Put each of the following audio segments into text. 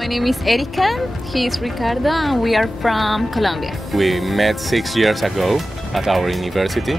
My name is Erika, he is Ricardo, and we are from Colombia. We met six years ago at our university.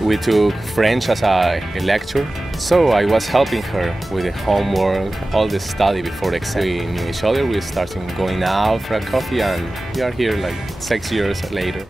We took French as a, lecture, so I was helping her with the homework, all the study before the exam. We knew each other, we started going out for a coffee, and we are here like six years later.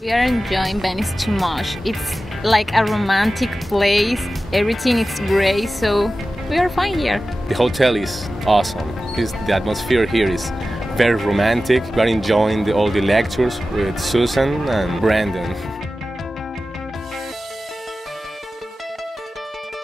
We are enjoying Venice too much. It's like a romantic place. Everything is great, so we are fine here. The hotel is awesome. It's, the atmosphere here is very romantic. We are enjoying the, all the lectures with Susan and Brandon.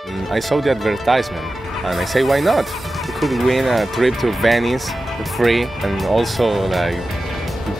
Mm, I saw the advertisement and I say, why not? We could win a trip to Venice for free and also like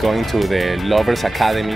going to the Lovers Academy.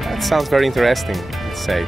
That sounds very interesting, let's say.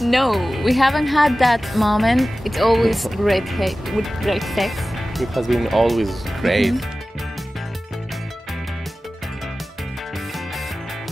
No, we haven't had that moment. It's always great with great sex. It has been always great. Mm -hmm.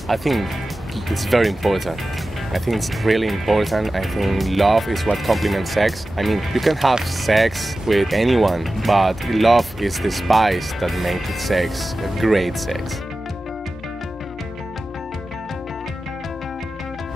I think it's very important. I think it's really important. I think love is what complements sex. I mean, you can have sex with anyone, but love is the spice that makes sex a great sex.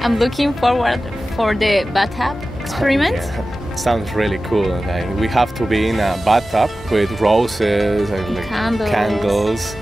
I'm looking forward for the bathtub experiment. Yeah. Sounds really cool. Like we have to be in a bathtub with roses and like candles. candles.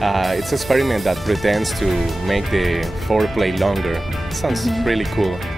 Uh, it's an experiment that pretends to make the foreplay longer. Sounds mm -hmm. really cool.